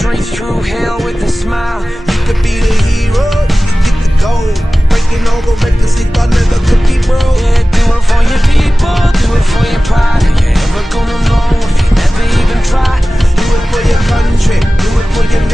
straight through hell with a smile. You could be the hero, you could get the gold. Breaking all the records they thought never could be broke. Yeah, do it for your people, do it for your pride. You're you ever gonna know if you never even try? Do it for your country, do it for your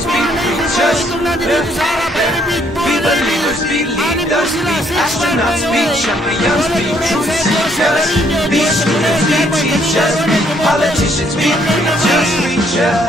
be preachers. Be believers, be leaders, be astronauts, be champions, be truth seekers. Be students, be teachers, be politicians, be preachers, preachers.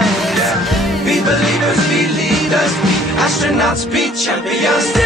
Be believers, be leaders, be astronauts, be champions.